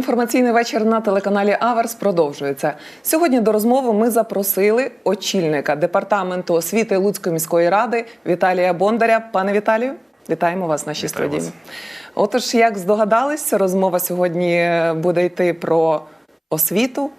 Інформаційний вечір на телеканалі Аверс продовжується. Сьогодні до розмови ми запросили очільника департаменту освіти Луцької міської ради Віталія Бондаря. Пане Віталію, вітаємо вас в нашій Вітаю студії. вас. Отож, як здогадались, розмова сьогодні буде йти про освіту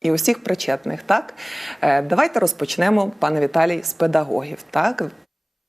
і усіх причетних. Так Е, давайте розпочнемо, пане Віталій, з педагогів. Так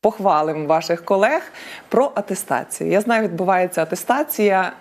похвалимо ваших колег про атестацію. Я знаю, відбувається атестація.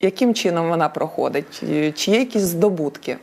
Яким чином вона проходить? Чи є якісь здобутки?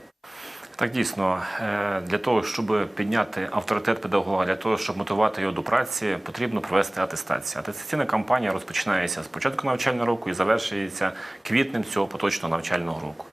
Так, дійсно, е, для того, щоб підняти авторитет педагога, для того, щоб мотивувати його до праці, потрібно провести атестацію. Атестаційна кампанія розпочинається з початку навчального року і завершується квітнем цього поточного навчального року.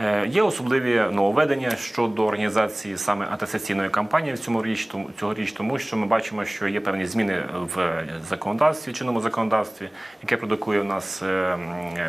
Е, Є особливі нововведення щодо організації саме атестаційної кампанії в цьому річ, цьогоріч, тому що ми бачимо, що є певні зміни в законодавстві, чинному законодавстві, яке продукує у нас е,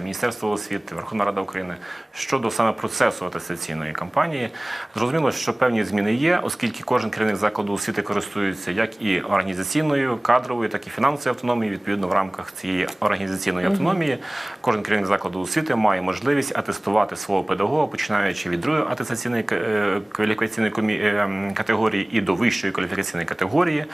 Міністерство освіти, Верховна Рада України щодо саме процесу атестаційної кампанії. Зрозуміло, що певні зміни є, оскільки кожен керівник закладу освіти користується як і організаційною, кадровою, так і фінансовою автономією. Відповідно, в рамках цієї організаційної автономії кожен керівник закладу освіти має можливість атестувати свого педагога, починаючи від другої атестаційної е, кваліфікаційної е, категорії і до вищої кваліфікаційної категорії,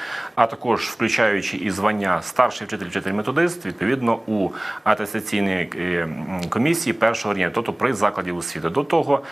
а також включаючи і звання старший вчитель, вчитель методист, відповідно у атестаційній е, комісії першого рівня, тобто при закладі освіти. До того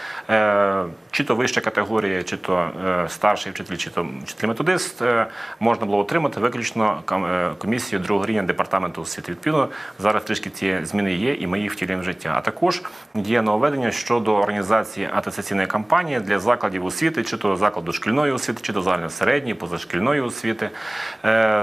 чи то вища категорія, чи то е, старший вчитель, чи то вчитель методист е, можна було отримати виключно е, комісію другого рівня департаменту освіти. Відповідно, зараз трішки ці зміни є, і ми їх втілюємо в життя. А також є нововведення щодо організації атестаційної кампанії для закладів освіти, чи то закладу шкільної освіти, чи то загальносередньої, позашкільної освіти.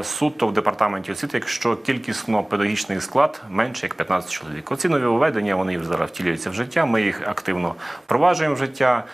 Суто в департаменті освіти, якщо кількісно педагогічний склад менше як 15 чоловік. Оці нові введення вони зараз втілюються в життя. Ми їх активно впроваджуємо в життя.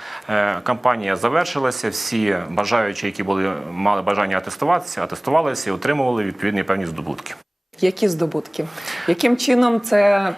Кампанія завершилася. Всі бажаючі, які були мали бажання атестуватися, атестувалися і отримували відповідні певні здобутки. Які здобутки? Яким чином це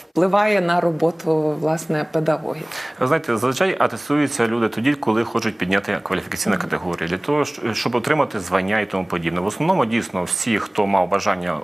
впливає на роботу власне педагогів? Ви знаєте, зазвичай атестуються люди тоді, коли хочуть підняти кваліфікаційну категорію, для того, щоб отримати звання і тому подібне. В основному дійсно всі, хто мав бажання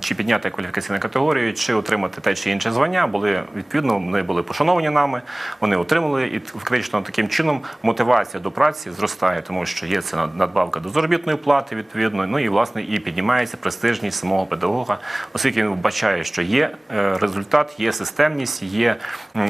чи підняти кваліфікаційну категорію, чи отримати те чи інше звання, були відповідно вони були пошановані нами, вони отримали і фактично таким чином мотивація до праці зростає, тому що є це над- надбавка до заробітної плати, відповідно, ну і власне і піднімається престижність самого педагога, оскільки він вбачає, що є е, результат, є системність, є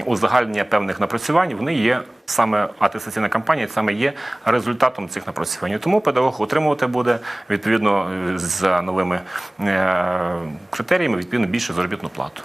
узагальнення певних напрацювань. Вони є саме атестаційна кампанія, саме є результатом цих напрацювань. Тому педагог отримувати буде відповідно е, за новими е, критеріями, відповідно більше заробітну плату.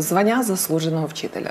Звання заслуженого вчителя.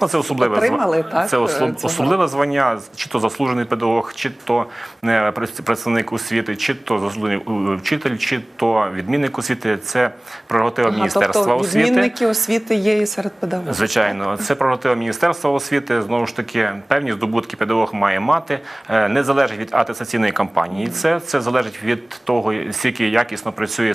Ну, це особливе Отримали, так, це цього? особливе звання, чи то заслужений педагог, чи то е, представник освіти, чи то заслужений е, вчитель, чи то відмінник освіти. Це прерогатива Міністерства тобто освіти. відмінники освіти є і серед педагогів. Звичайно, це прерогатива Міністерства освіти. Знову ж таки, певні здобутки педагог має мати. Е, Не залежить від атестаційної кампанії. Це, це залежить від того, скільки якісно працює,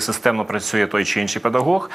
системно працює той чи інший педагог.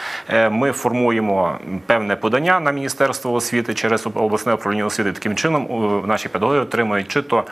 Ми формуємо певне подання на Міністерство освіти через обласне управління освіти. Таким чином наші педагоги отримують чи то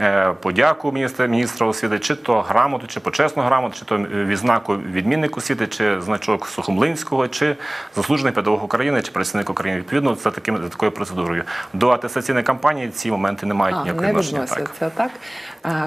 е, подяку міністра, міністра освіти, чи то грамоту, чи почесну грамоту, чи то е, відзнаку відмінник освіти, чи значок Сухомлинського, чи заслужений педагог України, чи представник України. Відповідно, це таким за такою процедурою. До атестаційної кампанії ці моменти не мають А, ніякого не відносяться, так?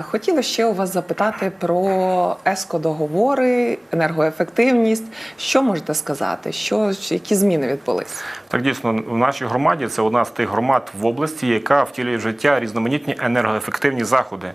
Хотіла ще у вас запитати про ЕСКО-договори, енергоефективність. Що можете сказати? Що, які зміни відбулись? Так, дійсно, в нашій громаді це одна з тих громад в області, яка втілює в життя різноманітні енергоефективні заходи.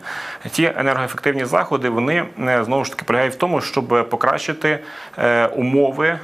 Ті енергоефективні заходи вони е, знову ж таки полягають в тому, щоб покращити е, умови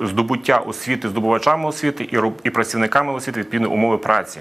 здобуття освіти здобувачами освіти і і працівниками освіти відповідно умови праці.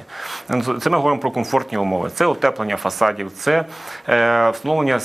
Це ми говоримо про комфортні умови. Це утеплення фасадів, це е, встановлення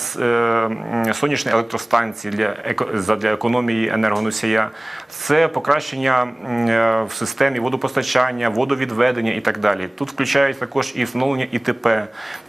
е, сонячної електростанції для для економії енергоносія, це покращення е, в системі водопостачання, водовідведення і так далі. Тут включають також і встановлення ІТП,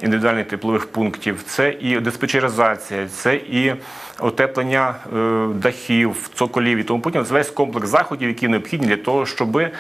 індивідуальних теплових пунктів, це і диспетчеризація, це і утеплення е, дахів, цоколів і тому. Це весь комплекс заходів, які необхідні для того, щоб е,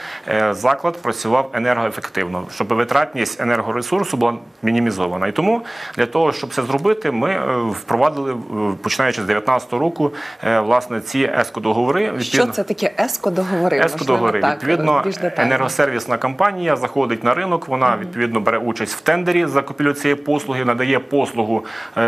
заклад працював енергоефективно, щоб витратність енергоресурсу була мінімізована. І тому для того, щоб це зробити, ми е, впровадили, починаючи з 2019 року, власне, ці ЕСКО-договори. Що це таке ЕСКО-договори? Ескодоговори, Ескодоговори. можливо, відповідно, детально. енергосервісна компанія заходить на ринок. Вона відповідно бере участь в тендері закупівлю цієї послуги, надає послугу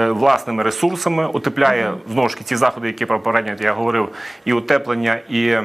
власними ресурсами, утепляє знову ж ці заходи, які попередньо я говорив, і утеплення, і,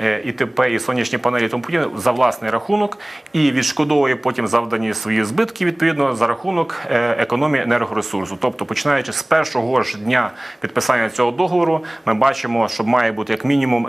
е, і ТП, і сонячні панелі, і тому подібне за власний рахунок, і відшкодовує потім завдані свої збитки відповідно за рахунок е, економії енергоресурсу. Тобто, починаючи з першого ж дня підписання цього договору, ми бачимо, що має бути як мінімум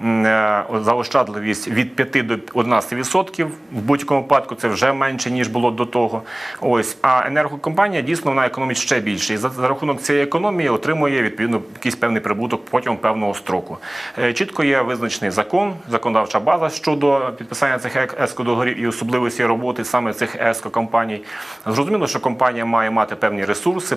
енергозаощадливість від 5 до 11%. В будь-якому випадку це вже менше ніж було до того. Ось а енергокомпанія дійсно вона економить ще більше. І за, за рахунок цієї економії отримує відповідно якийсь певний прибуток протягом певного строку. Е, Чітко є визначений закон, законодавча база щодо підписання цих ек- ескодоговорів і особливості роботи саме цих ескокомпаній. Зрозуміло, що компанія має мати певні ресурси,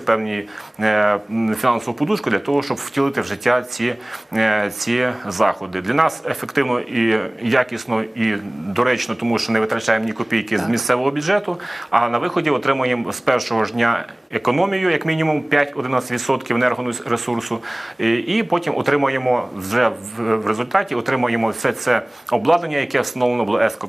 певні е, фінансову подушку для того, щоб втілити в життя ці, е, ці заходи. Для нас ефективно і якісно і доречно, тому що не витрачаємо ні копійки з місцевого бюджету. А на виході отримуємо з першого ж дня економію, як мінімум 5-11% енергоресурсу, і, потім отримуємо вже в результаті отримуємо все це обладнання, яке встановлено було еско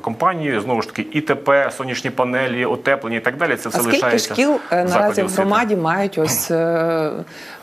компанією. Знову ж таки, ІТП, сонячні панелі, отеплення і так далі. Це все А скільки лишається шкіл е, наразі в громаді мають ось е,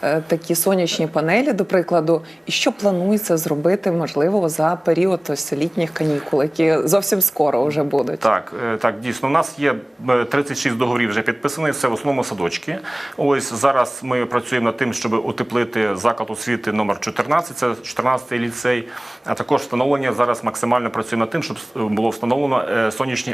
е, такі сонячні панелі, до прикладу, і що планується зробити, можливо, за період ось літніх канікул, які зовсім скоро вже будуть? Так, е, так, дійсно. У нас є е, 36 договорів вже підписаних. Це в основному садочки. Ось зараз ми працюємо над тим, щоб утеплити заклад освіти номер 14, це 14-й ліцей. А також встановлення зараз максимально працюємо над тим, щоб е, було встановлено е, сонячні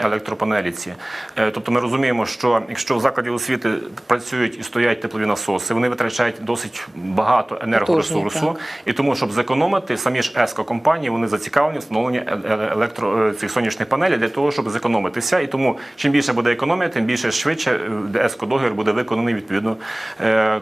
електропанелі. Ці. Е, Тобто ми розуміємо, що якщо в закладі освіти працюють і стоять теплові насоси, вони витрачають досить багато енергоресурсу. І тому, щоб зекономити, самі ж еско компанії вони зацікавлені в встановленні е- електро цих сонячних панелей для того, щоб зекономитися. І тому чим більше буде економія, тим більше швидше еско договір буде виконаний відповідно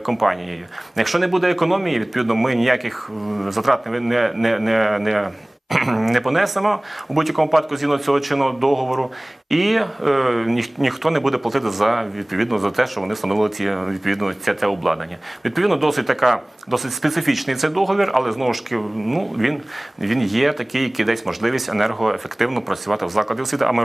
компанією. Якщо не буде економії, відповідно, ми ніяких затрат не не, не, не, не не понесемо у будь-якому випадку згідно цього чинного договору, і е, ніх, ніхто не буде платити за відповідно за те, що вони встановили ці відповідно це, це обладнання. Відповідно, досить така, досить специфічний цей договір, але знову ж таки, ну він, він є такий, який дасть можливість енергоефективно працювати в закладі освіти. А ми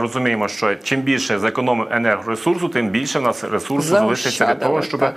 розуміємо, що чим більше зекономимо енергоресурсу, тим більше в нас ресурсу залишиться для того, щоб так.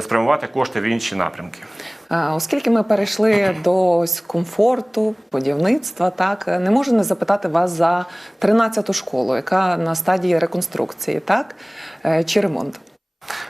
Спрямувати кошти в інші напрямки. Е, Оскільки ми перейшли до ось комфорту, будівництва, так е, не можу не запитати вас за 13-ту школу, яка на стадії реконструкції, так Е, чи ремонт?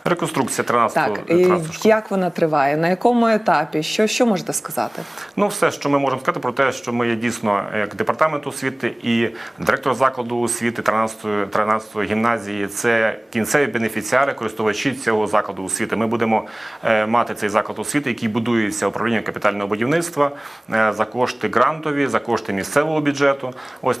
Реконструкція 13 Так, і 13 як вона триває? На якому етапі? Що, що можете сказати? Ну, все, що ми можемо сказати про те, що ми є дійсно як департамент освіти і директор закладу освіти 13-ї 13-ї гімназії. Це кінцеві бенефіціари, користувачі цього закладу освіти. Ми будемо е, мати цей заклад освіти, який будується управлінням капітального будівництва е, за кошти грантові, за кошти місцевого бюджету. Ось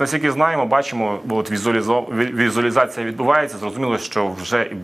наскільки знаємо, бачимо, бо от візуалізація відбувається. Зрозуміло, що вже е,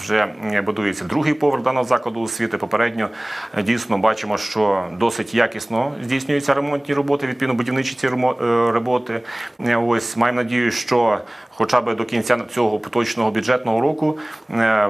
вже будується другий поверх даного закладу освіти. Попередньо е, дійсно бачимо, що досить якісно здійснюються ремонтні роботи, відповідно будівничі ці е, роботи. Е, Ось маємо надію, що хоча б до кінця цього поточного бюджетного року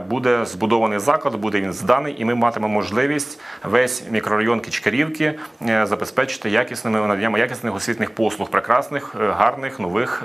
буде збудований заклад, буде він зданий, і ми матимемо можливість весь мікрорайон Кичкарівки е, забезпечити якісними наданням якісних освітних послуг, прекрасних, гарних нових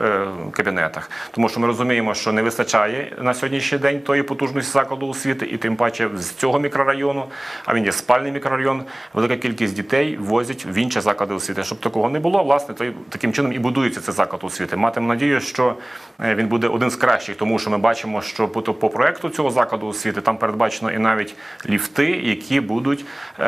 кабінетах. Тому що ми розуміємо, що не вистачає на сьогоднішній день тої потужності закладу освіти, і тим паче з цього мікрорайону, а він є спальний мікрорайон, велика кількість дітей возять в інші заклади освіти. Щоб такого не було, власне, то таким чином і будується цей заклад освіти. Матимемо надію, що е, він буде один з кращих, тому що ми бачимо, що по, проекту цього закладу освіти там передбачено і навіть ліфти, які будуть е,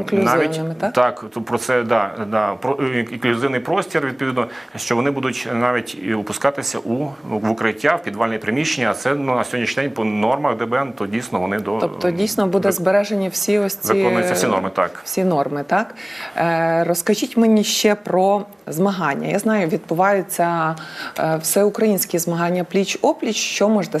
навіть так? так, про це да, да про е, інклюзивний простір. Відповідно, що вони будуть навіть опускатися у в укриття в підвальне приміщення. А це ну, на сьогоднішній день по нормах ДБН, то дійсно вони до Тобто дійсно буде збережені всі ось ці виконуються всі норми. Так всі норми, так е, розкажіть мені ще про змагання. Я знаю, відбуваються е, всеукраїнські змагання пліч опліч. Що можете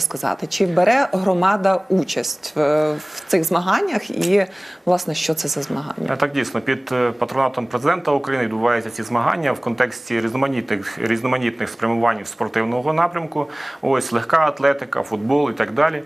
сказати? Чи бере громада участь в, в цих змаганнях? І власне, що це за змагання? Е, Так, дійсно, під е, патронатом президента України відбуваються ці змагання в контексті різноманітних різноманітних спрямувань спортивного напрямку. Ось легка атлетика, футбол і так далі.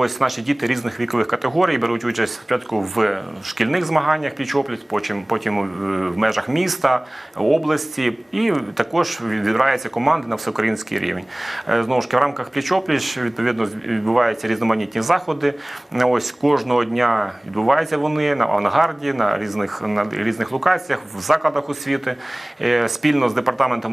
Ось наші діти різних вікових категорій беруть участь спочатку в шкільних змаганнях пліч-опліч, потім, потім в- в межах міста, області, і також відбираються команди на всеукраїнський рівень. Е, Знову ж в рамках пліч-опліч відповідно відбуваються різноманітні заходи. Е, Ось кожного дня відбуваються вони на авангарді, на різних на різних локаціях, в закладах освіти, е, спільно з департаментом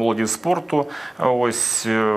молоді спорту. Е, Ось е,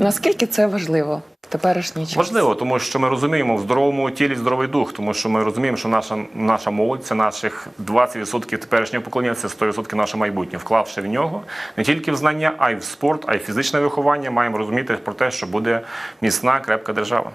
Наскільки це важливо теперішній час? Важливо, тому що ми розуміємо в здоровому тілі здоровий дух, тому що ми розуміємо, що наша наша молодь це наших 20% теперішнього покоління, це 100% наше майбутнє. Вклавши в нього не тільки в знання, а й в спорт, а й в фізичне виховання, маємо розуміти про те, що буде міцна, крепка держава.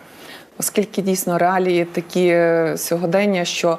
Оскільки дійсно реалії такі е, сьогодення, що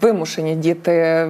вимушені діти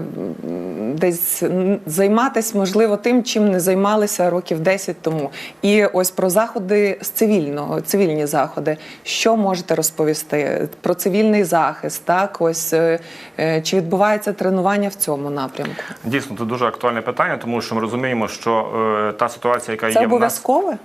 десь займатися, можливо, тим, чим не займалися років 10 тому. І ось про заходи з цивільного, цивільні заходи. Що можете розповісти про цивільний захист? Так, ось е, е, чи відбувається тренування в цьому напрямку? Дійсно, це дуже актуальне питання, тому що ми розуміємо, що е, та ситуація, яка Це є в нас. обов'язкове?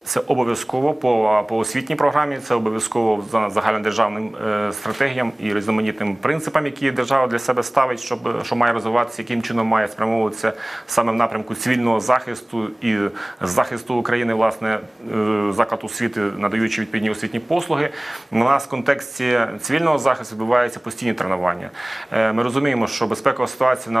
Це обов'язково по, по освітній програмі, це обов'язково за загальнодержавним е, стратегіям і різноманітним принципам, які держава для себе ставить, щоб що має розвиватися, яким чином має спрямовуватися саме в напрямку цивільного захисту і захисту України, власне, е, заклад освіти, надаючи відповідні освітні послуги. У нас в контексті цивільного захисту відбуваються постійні тренування. Е, Ми розуміємо, що безпекова ситуація на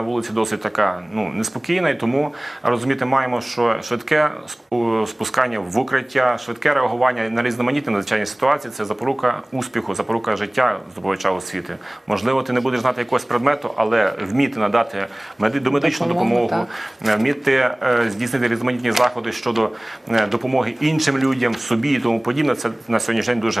вулиці досить така ну неспокійна, і тому розуміти маємо, що швидке спу- спускання в укриття, швидке реагування на різноманітні надзвичайні ситуації це запорука успіху, запорука життя здобувача освіти. Можливо, ти не будеш знати якогось предмету, але вміти надати меди- домедичну Допомогу, допомогу, е, вміти е, здійснити різноманітні заходи щодо е, допомоги іншим людям, собі і тому подібне. Це на сьогоднішній день дуже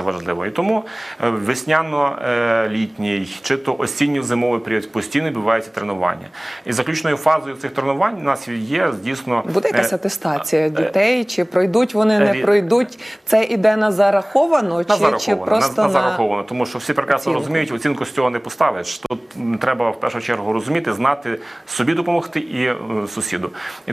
важливо. І тому весняно-літній чи то осінньо-зимовий період постійно відбуваються тренування. І заключною фазою цих тренувань у нас є дійсно Буде якась атестація дітей? Чи пройдуть вони, не пройдуть? Це іде на зараховано, На чи, чи зараховано, просто на, на, зараховано, тому що всі прекрасно оцінку. розуміють, оцінку з цього не поставиш. Тут треба в першу чергу розуміти, знати собі допомогти і е, сусіду. І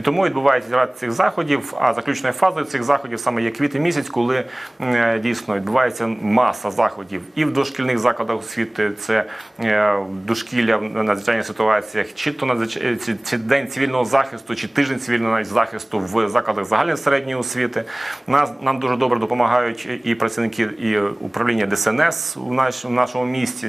тому відбувається ряд цих заходів. А заключною фазою цих заходів саме є квітень місяць, коли е, дійсно відбувається маса заходів і в дошкільних закладах освіти, це е, дошкілля в надзвичайних ситуаціях, чи то надзвичай... чи, чи день цивільного захисту, чи тиждень цивільного захисту в закладах загальної середньої освіти. Нас нам дуже добре допомагають і працівники і управління ДСНС у, наш, у нашому місті.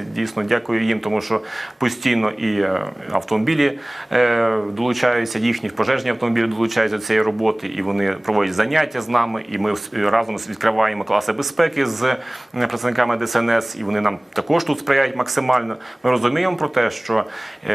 Дійсно, дякую їм, тому що постійно і е, автомобілі е, долучаються, їхні пожежні автомобілі долучаються до цієї роботи, і вони проводять заняття з нами. І ми разом відкриваємо класи безпеки з е, працівниками ДСНС, і вони нам також тут сприяють максимально. Ми розуміємо про те, що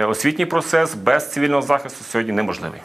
освітній процес без цивільного захисту сьогодні неможливий.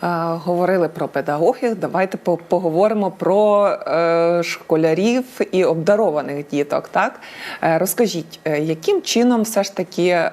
Говорили про педагогів. Давайте поговоримо про е, школярів і обдарованих діток. Так Е, розкажіть, е, яким чином все ж таки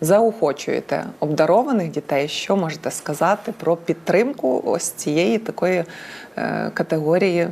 заохочуєте обдарованих дітей? Що можете сказати про підтримку ось цієї такої категорії?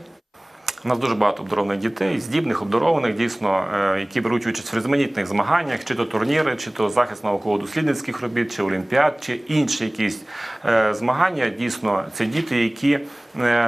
У нас дуже багато обдарованих дітей, здібних, обдарованих, дійсно, е, які беруть участь в різноманітних змаганнях, чи то турніри, чи то захист науково-дослідницьких робіт, чи олімпіад, чи інші якісь е, змагання. Дійсно, це діти, які е,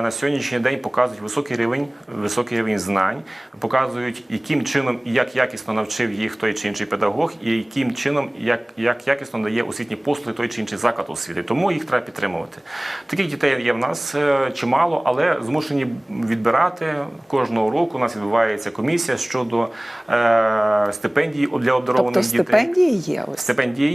на сьогоднішній день показують високий рівень, високий рівень знань, показують, яким чином і як якісно навчив їх той чи інший педагог, і яким чином як, як якісно дає освітні послуги той чи інший заклад освіти. Тому їх треба підтримувати. Таких дітей є в нас чимало, але змушені відбирати кожного року. У нас відбувається комісія щодо е, стипендій для обдарованих Тобто дітей. стипендії є ось. Стипендії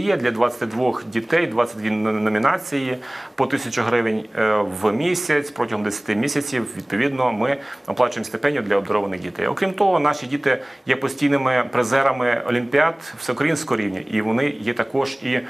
є для 22 дітей, 22 номінації по тисячу гривень е, в місяць протягом 10 місяців. Відповідно, ми оплачуємо стипендію для обдарованих дітей. Окрім того, наші діти є постійними призерами олімпіад всеукраїнського рівня, і вони є також і е,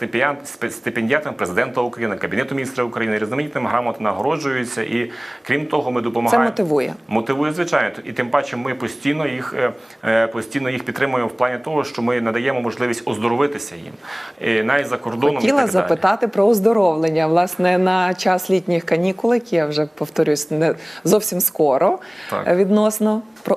стипендіат- стипендіатами президента України, кабінету міністра України, різноманітними грамотами нагороджуються. І крім того, ми допомагаємо. Мотивує. Мотивує, звичайно, і тим паче ми постійно їх е, е, постійно їх підтримуємо в плані того, що ми надаємо можливість оздоровитися їм і навіть за кордоном. і Хотіла так далі. запитати про оздоровлення. Власне, на час літніх канікул, які я вже повторюсь, не зовсім скоро Так. е, відносно. Про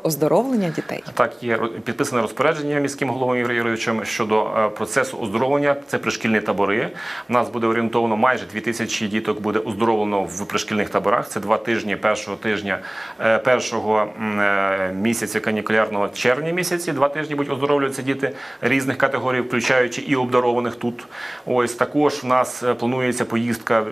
оздоровлення дітей. Так, є підписане розпорядження міським головою Ігорем щодо е, процесу оздоровлення. Це пришкільні табори. У нас буде орієнтовано майже 2 тисячі діток буде оздоровлено в пришкільних таборах. Це два тижні першого тижня е, першого е, місяця канікулярного червня місяці. Два тижні будуть оздоровлюватися діти різних категорій, включаючи і обдарованих тут. Ось також в нас планується поїздка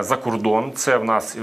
за кордон. Це в нас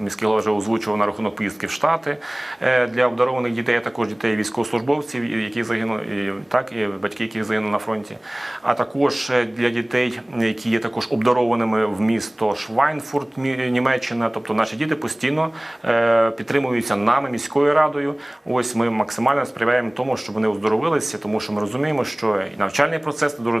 міський голова вже озвучував на рахунок поїздки в Штати для обдарованих дітей, а також дітей військовослужбовців, які загинули, так і батьки, які загинули на фронті. А також е, для дітей, які є також обдарованими в місто Швайнфурт, Німеччина. Тобто наші діти постійно е, підтримуються нами, міською радою. Ось ми максимально сприяємо тому, щоб вони оздоровилися, тому що ми розуміємо, що і навчальний процес це дуже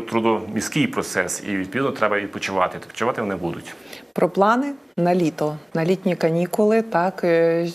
трудоміський процес, і відповідно треба відпочивати. Відпочивати вони будуть. Про плани на літо, на літні канікули, так е,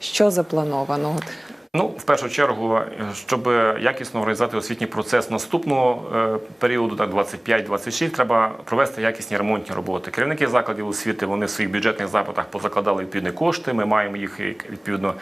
що заплановано? Ну, в першу чергу, е, щоб якісно організувати освітній процес наступного е, періоду, так 25-26, треба провести якісні ремонтні роботи. Керівники закладів освіти вони в своїх бюджетних запитах позакладали відповідні кошти. Ми маємо їх відповідно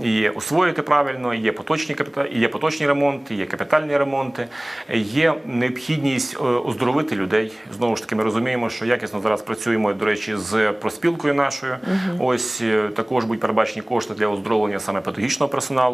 і освоїти правильно. Є поточні капіта- є поточні ремонти, є капітальні ремонти. Є необхідність е, оздоровити людей. Знову ж таки, ми розуміємо, що якісно зараз працюємо, до речі, з проспілкою нашою. Ось е, також будуть передбачені кошти для оздоровлення саме педагогічного персоналу.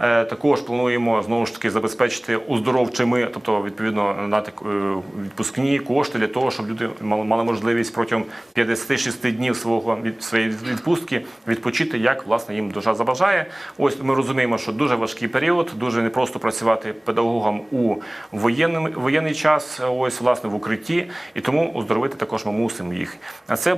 Е, Також плануємо знову ж таки забезпечити оздоровчими, тобто відповідно надати е, відпускні кошти для того, щоб люди мали можливість протягом 56 днів свого своєї відпустки відпочити, як власне їм душа забажає. Ось ми розуміємо, що дуже важкий період, дуже непросто працювати педагогам у воєнним воєнний час. Ось власне в укритті, і тому оздоровити також ми мусимо їх. А це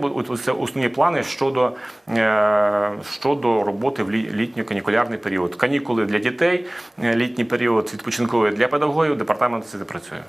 це основні плани щодо, е, щодо роботи в лі- літньо-канікулярний період. Канікули для дітей, е, літній період відпочинковий для педагогів. Департамент це працює.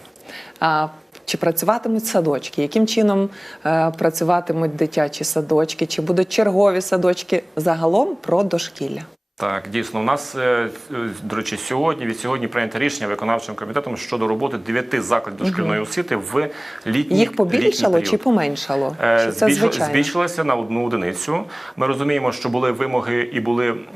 А чи працюватимуть садочки? Яким чином е, працюватимуть дитячі садочки? Чи будуть чергові садочки? Загалом про дошкілля. Так, дійсно, у нас, е, е, до речі, сьогодні від сьогодні прийнято рішення виконавчим комітетом щодо роботи дев'яти закладів дошкільної освіти в літній Їх побільшало літній чи поменшало? Е, Чи це збільш- звичайно? Збільшилася на одну одиницю. Ми розуміємо, що були вимоги і були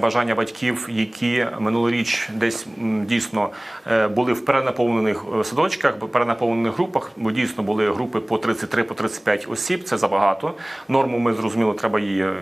бажання батьків, які минулоріч десь дійсно е, були в перенаповнених е, садочках, перенаповнених групах, бо дійсно були групи по 33 по 35 осіб. Це забагато. Норму ми зрозуміло, треба її е,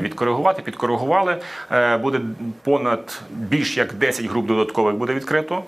відкоригувати. Підкоригували. Е, Буде понад більш як 10 груп додаткових буде відкрито.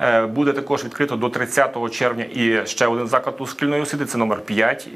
Е, Буде також відкрито до 30 червня і ще один заклад дошкільної освіти, це номер 5,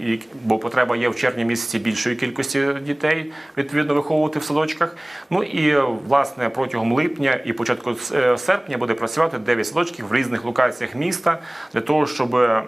бо потреба є в червні місяці більшої кількості дітей відповідно виховувати в садочках. Ну і власне протягом липня і початку е, серпня буде працювати 9 садочків в різних локаціях міста для того, щоб е,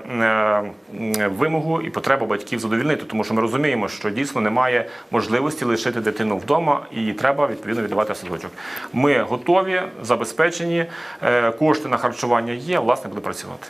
вимогу і потребу батьків задовільнити, тому що ми розуміємо, що дійсно немає можливості лишити дитину вдома і треба відповідно віддавати садочок. Ми готові, забезпечені, е, кошти на харчування є, власне буде працювати.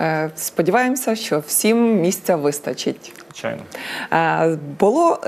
Е, Сподіваємося, що всім місця вистачить. Звичайно. Е, Було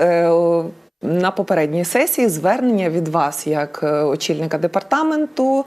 на попередній сесії звернення від вас, як очільника департаменту,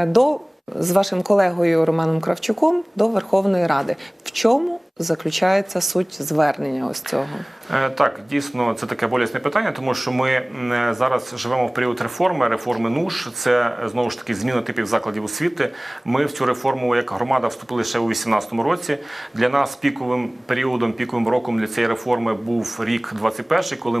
до з вашим колегою Романом Кравчуком до Верховної Ради. В чому заключається суть звернення ось цього? Е, Так, дійсно, це таке болісне питання, тому що ми е, зараз живемо в період реформи, реформи НУШ. Це е, знову ж таки зміна типів закладів освіти. Ми в цю реформу як громада вступили ще у 2018 році. Для нас піковим періодом, піковим роком для цієї реформи був рік 21, коли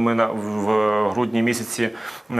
ми в грудні місяці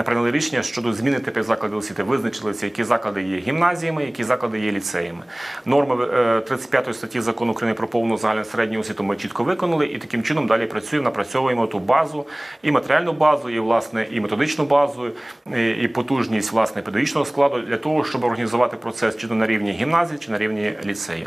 прийняли рішення щодо зміни типів закладів освіти. Визначилися, які заклади є гімназіями, які заклади є ліцеями. Норми е, 35 статті закону України про повну загальну середню освіту ми чітко виконали, і таким чином далі працюємо, напрацьовуємо ту базу, і матеріальну базу, і власне і методичну базу, і, і потужність власне педагогічного складу для того, щоб організувати процес чи то на рівні гімназії, чи на рівні ліцею.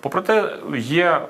Попри те, є.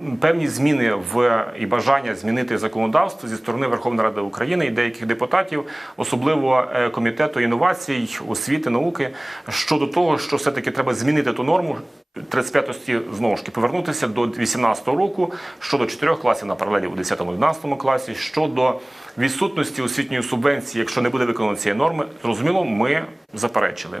Певні зміни в і бажання змінити законодавство зі сторони Верховної Ради України і деяких депутатів, особливо е, комітету інновацій, освіти, науки, щодо того, що все таки треба змінити ту норму 35 статті знову ж таки повернутися до 18 року щодо чотирьох класів на паралелі у 10-11 класі, щодо відсутності освітньої субвенції, якщо не буде виконано цієї норми, зрозуміло, ми заперечили.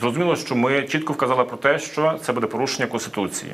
Зрозуміло, що ми чітко вказали про те, що це буде порушення Конституції,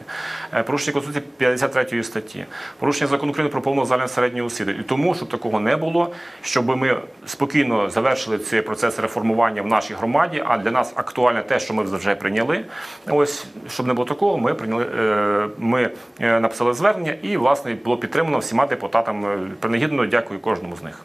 Е, порушення Конституції 53 статті, порушення закону України про повну загальну середню освіту. І тому, щоб такого не було, щоб ми спокійно завершили цей процес реформування в нашій громаді. А для нас актуальне те, що ми вже прийняли. Ось щоб не було такого, ми прийняли. е, Ми е, написали звернення, і власне було підтримано всіма депутатами. Принагідно дякую кожному з них.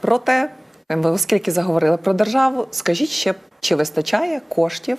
Проте, ви оскільки заговорили про державу, скажіть ще, чи вистачає коштів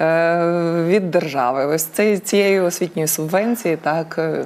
е, від держави? Ось цієї освітньої субвенції, так, е,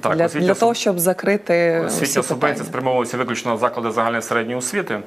Так, для, освітня для того, щоб закрити Освітня субвенція спрямовується виключно на заклади загальної середньої освіти.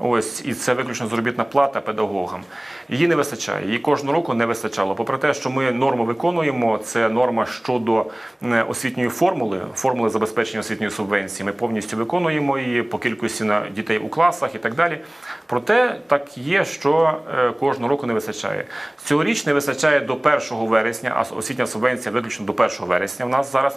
Ось і це виключно заробітна плата педагогам. Її не вистачає. Її кожного року не вистачало. Попри те, що ми норму виконуємо, це норма щодо е, освітньої формули, формули забезпечення освітньої субвенції. Ми повністю виконуємо її по кількості на дітей у класах і так далі. Проте так є, що е, кожного року не вистачає. Цьогоріч не вистачає до 1 вересня, а освітня субвенція виключно до 1 вересня. У нас зараз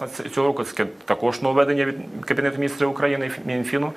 на цього року це також нововведення від Кабінету міністрів України і Мінфіну.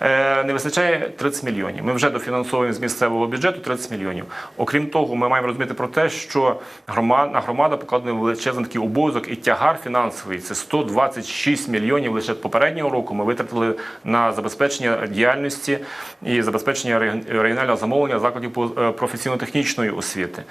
Е, Не вистачає 30 мільйонів. Ми вже дофінансовуємо з місцевого бюджету 30 мільйонів. Окрім того, ми маємо розуміти про те, що громада, на громаду покладений величезний такий обов'язок і тягар фінансовий. Це 126 мільйонів лише попереднього року. Ми витратили на забезпечення діяльності і забезпечення регіонального замовлення закладів е, професійно-технічної освіти.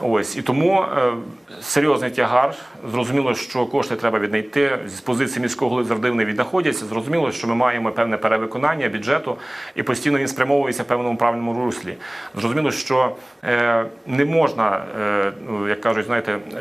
Ось і тому е, серйозний тягар. Зрозуміло, що кошти треба віднайти з позиції міського голови завжди вони віднаходяться. Зрозуміло, що ми маємо певне перевиконання бюджету, і постійно він спрямовується в певному правильному руслі. Зрозуміло, що е, не можна, е, ну, як кажуть, знаєте, е,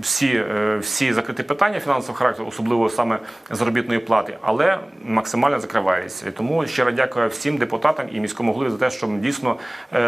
всі, всі закриті питання фінансового характеру, особливо саме заробітної плати, але максимально закривається. Тому щиро дякую всім депутатам і міському голові за те, що дійсно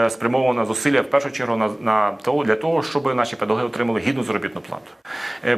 спрямовано зусилля в першу чергу на, на для того, щоб наші педагоги отримали гідну заробітну плату.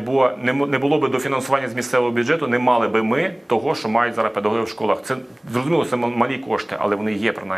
Бо не, не було би дофінансування з місцевого бюджету, не мали би ми того, що мають зараз педагоги в школах. Це зрозуміло, це малі кошти, але вони є принаймні.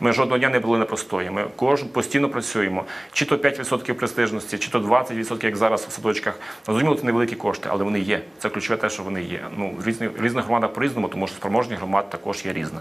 Ми жодного дня не були на простої. Ми кожен постійно працюємо. Чи то 5% престижності, чи то 20%, як зараз в садочках. Зрозуміло, це невеликі кошти, але вони є. Це ключове те, що вони є. Ну в різних різних громадах по-різному, тому що спроможність громад також є різна.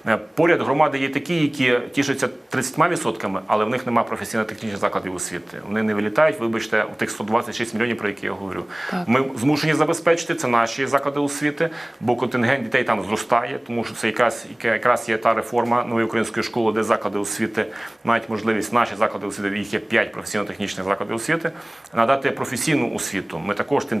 Е, Поряд громади є такі, які тішаться 30%, але в них немає професійно-технічних закладів освіти. Вони не вилітають, вибачте, у тих 126 мільйонів, про які я говорю. Ми змушені забезпечити це наші заклади освіти, бо контингент дітей там зростає, тому що це якраз якраз є та реформа нової української школи, де заклади освіти мають можливість наші заклади освіти, їх є 5 професійно-технічних закладів освіти, надати професійну освіту. Ми також тим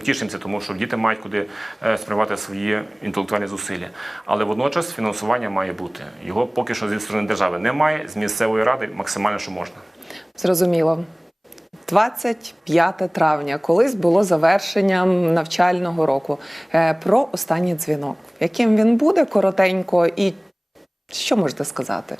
тішимося, тому що діти мають куди е, спрямувати свої інтелектуальні зусилля. Але водночас фінансування має бути. Його поки що зі сторони держави немає, з місцевої ради максимально, що можна. Зрозуміло. 25 травня, колись було завершенням навчального року. Е, Про останній дзвінок. Яким він буде коротенько, і що можете сказати?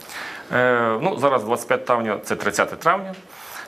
Е, ну, зараз 25 травня це 30 травня.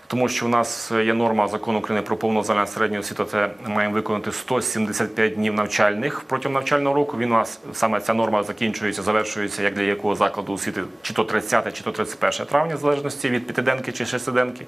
Тому що у нас є норма закону України про повну загальну середню освіту, це маємо виконати 175 днів навчальних протягом навчального року. Він у нас саме ця норма закінчується, завершується як для якого закладу освіти, чи то 30, чи то 31 травня, в залежності від п'ятиденки чи шестиденки.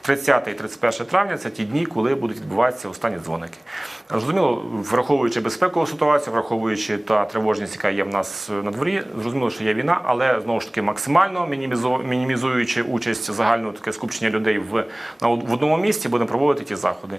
30 і 31 травня це ті дні, коли будуть відбуватися останні дзвоники. Зрозуміло, враховуючи безпекову ситуацію, враховуючи та тривожність, яка є в нас на дворі, зрозуміло, що є війна, але знову ж таки максимально мінімізуючи участь загального таке скупчення людей в, на, в одному місці, будемо проводити ті заходи.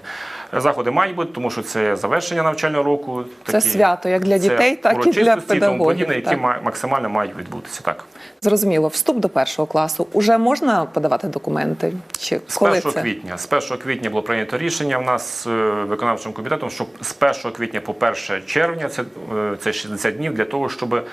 Заходи мають бути, тому що це завершення навчального року. Це свято як для дітей, так і для подібне, педагогів. які так. максимально мають відбутися. Так. Зрозуміло, вступ до першого класу. Уже можна подавати документи? Чи З коли 1 це? квітня. З 1 квітня було прийнято рішення в нас е, виконавчим комітетом, що з 1 квітня по 1 червня це, е, це 60 днів для того, щоб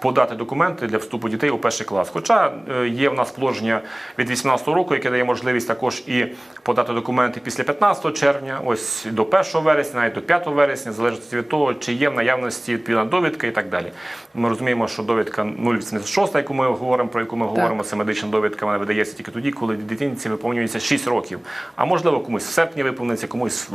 подати документи для вступу дітей у перший клас. Хоча е, є в нас положення від 18 року, яке дає можливість також і подати документи після 15 червня, ось до 1 вересня, навіть до 5 вересня, в залежності від того, чи є в наявності відповідна довідка і так далі. Ми розуміємо, що довідка 086, яку ми говоримо, про яку ми говоримо, це медична довідка, вона видається тільки тоді, коли дитинці виповнюється 6 років. А можливо, комусь в серпні виповниться, комусь в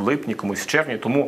липні, комусь в червні. Тому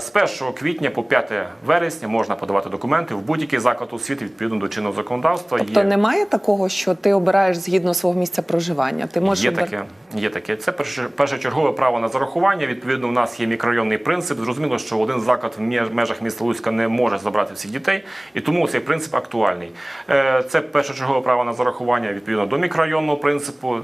з 1 квітня по 5 вересня можна подавати документи в будь-який заклад освіти відповідно до чинного законодавства. Тобто немає такого, що ти обираєш згідно свого місця проживання. Ти можеш Є обир- таке. Є таке. Це першочергове право на зарахування. Відповідно, у нас є мікрорайонний принцип. Зрозуміло, що один заклад в межах міста Луцька не може забрати всіх дітей, і тому цей принцип актуальний. Е, Це першочергове право на зарахування відповідно до мікрорайонного принципу,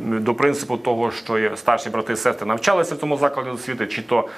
до принципу того, що старші брати і сестри навчалися в цьому закладі освіти, чи то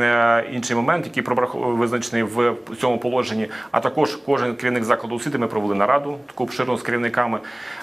е, інший момент, який визначений в цьому положенні. А також кожен керівник закладу освіти ми провели нараду таку обширну з керівниками.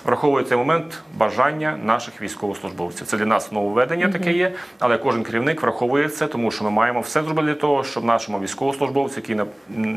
Враховує цей момент бажання наших військовослужбовців. Це для нас нововведення таке є, але кожен керівник враховує це, тому що ми маємо все зробити для того, щоб нашому військовослужбовцю, який на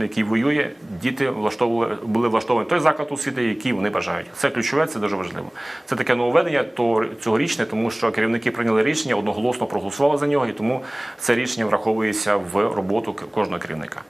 який воює, діти влаштовували були влаштовані той заклад освіти, який вони бажають. Це ключове, це дуже важливо. Це таке нововведення то цьогорічне, тому що керівники прийняли рішення, одноголосно проголосували за нього, і тому це рішення враховується в роботу кожного керівника.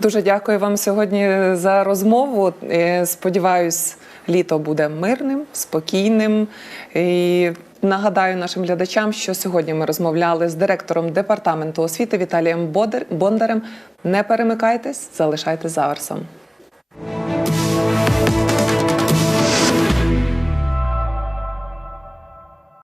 Дуже дякую вам сьогодні за розмову. Е, Сподіваюсь, літо буде мирним, спокійним. І нагадаю нашим глядачам, що сьогодні ми розмовляли з директором департаменту освіти Віталієм Бондарем. Не перемикайтесь, залишайтесь за Арсом.